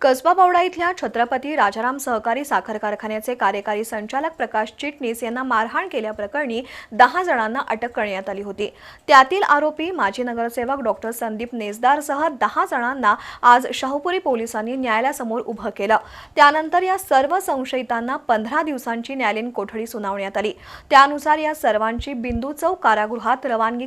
कसबा पावडा इथल्या छत्रपती राजाराम सहकारी साखर कारखान्याचे कार्यकारी संचालक प्रकाश चिटणीस यांना मारहाण केल्याप्रकरणी दहा जणांना अटक करण्यात आली होती. त्यातील आरोपी माजी नगरसेवक डॉक्टर संदीप नेसदारसह दहा जणांना आज शाहूपुरी पोलिसांनी न्यायालयासमोर उभं केलं. त्यानंतर या सर्व संशयितांना पंधरा दिवसांची न्यायालयीन कोठडी सुनावण्यात आली. त्यानुसार या सर्वांची बिंदू चौक कारागृहात रवानगी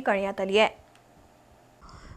करण्यात आली आहे.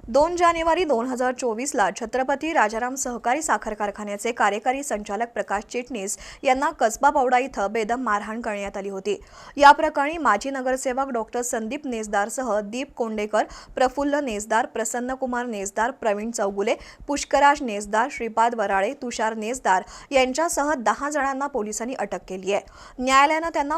दोन जानेवारी दोन हजार चोवीसला छत्रपती राजाराम सहकारी साखर कारखान्याचे कार्यकारी संचालक प्रकाश चिटणीस यांना कसबा पावडा इथं बेदम मारहाण करण्यात आली होती. या प्रकरणी माजी नगरसेवक डॉक्टर संदीप नेसदारसह दीप कोंडेकर प्रफुल्ल नेसदार प्रसन्नकुमार नेसदार प्रवीण चौगुले पुष्कराज नेसदार श्रीपाद वराळे तुषार नेसदार यांच्यासह दहा जणांना पोलिसांनी अटक केली आहे. न्यायालयानं त्यांना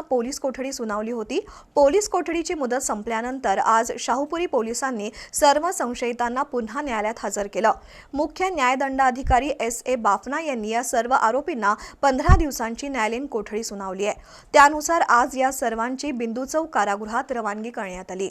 पोलीस कोठडी सुनावली होती. पोलीस कोठडीची मुदत संपल्यानंतर आज शाहूपुरी पोलिसांनी सर्व संशयित संशयितांना पुन्हा न्यायालयात हजर केलं. मुख्य न्यायदंडाधिकारी एस ए बाफना यांनी या सर्व आरोपींना पंधरा दिवसांची न्यायालयीन कोठडी सुनावली आहे. त्यानुसार आज या सर्वांची बिंदू चौक कारागृहात रवानगी करण्यात आली.